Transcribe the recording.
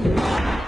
ああ。